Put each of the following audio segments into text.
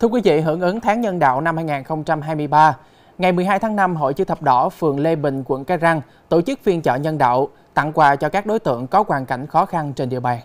Thưa quý vị, hưởng ứng tháng nhân đạo năm 2023, ngày 12 tháng 5, Hội chữ thập đỏ phường Lê Bình, quận Cái Răng tổ chức phiên chợ nhân đạo tặng quà cho các đối tượng có hoàn cảnh khó khăn trên địa bàn.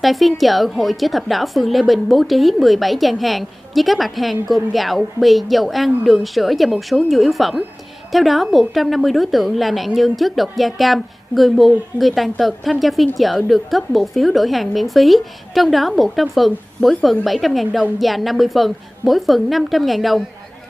Tại phiên chợ, Hội chữ thập đỏ phường Lê Bình bố trí 17 gian hàng với các mặt hàng gồm gạo, mì, dầu ăn, đường sữa và một số nhu yếu phẩm. Theo đó, 150 đối tượng là nạn nhân chất độc da cam, người mù, người tàn tật tham gia phiên chợ được cấp bộ phiếu đổi hàng miễn phí, trong đó 100 phần, mỗi phần 700.000 đồng và 50 phần, mỗi phần 500.000 đồng.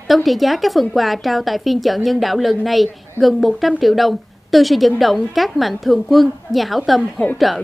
Tổng trị giá các phần quà trao tại phiên chợ nhân đạo lần này gần 100 triệu đồng, từ sự vận động các mạnh thường quân, nhà hảo tâm hỗ trợ.